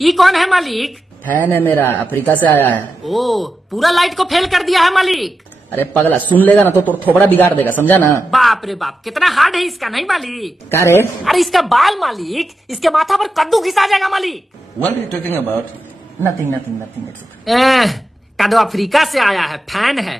ये कौन है मालिक? फ़ैन है मेरा अफ्रीका से आया है। ओ पूरा लाइट को फेल कर दिया है मालिक। अरे पगला सुन लेगा ना तो थोबड़ा बिगाड़ देगा समझा ना? बाप रे बाप कितना हार्ड है इसका नहीं मालिक? का रे? अरे इसका बाल मालिक इसके माथा पर कद्दू घिसा जाएगा मालिक। What are you talking about? Nothing nothing nothing it's okay एह, कदो अफ्रीका से आया है फ़ैन है।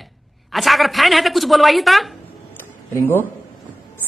अच्छा अगर फ़ैन है तो कुछ बोलवाइए था रिंगो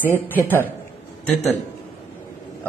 से थेथर Title.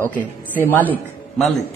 ओके से मालिक। Malik.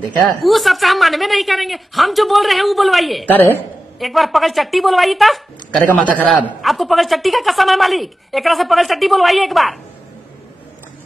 देखा? वो सबसे हम मानवे नहीं करेंगे। हम जो बोल रहे हैं वो बोलवाइए। करे। एक बार पगल चट्टी बोलवाइए था? करेगा माथा खराब। आपको पगल चट्टी का कसम है मालिक। एक से पगल चट्टी बोलवाइए एक बार।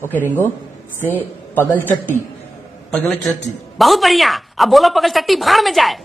ओके रिंगो से पगल चट्टी। पगल चट्टी। बहुत बढ़िया। अब बोलो पगल चट्टी भाड़ में जाए।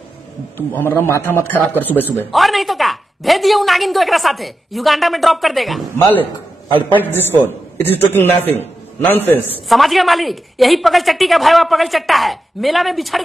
तू हमारा माथा मत खराब कर सुबह सुबह। और नहीं तो क्या? भेज दिए नागिन को एक साथ। युगांडा में ड्रॉप कर देगा। मालिक I'll punch this phone. It is talking nothing. Nonsense. समाज के मालिक, यही पगल चट्टी का भाई पगल चट्टा है मेला में बिछड़